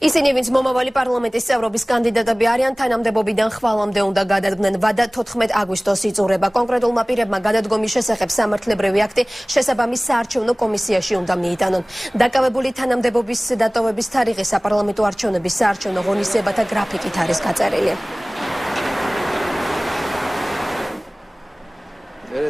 ისინი, ვინც მომავალი პარლამენტის წევრობის კანდიდატები არიან, თანამდებობიდან ხვალამდე უნდა გადადგნენ ვადა 14 აგვისტოს იწურება. კონკრეტულმა პირებმა გადადგომის შესახებ სამართლებრივი აქტი შესაბამის საარჩევნო კომისიაში უნდა მიიტანონ. დაკავებული თანამდებობის დატოვების თარიღი საპარლამენტო არჩევნების საარჩევნო ღონისძიებათა გრაფიკით არის გაწერილი.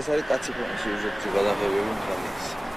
ეს არის კაცი ფონში უზეთში გადაღებები მხარეს.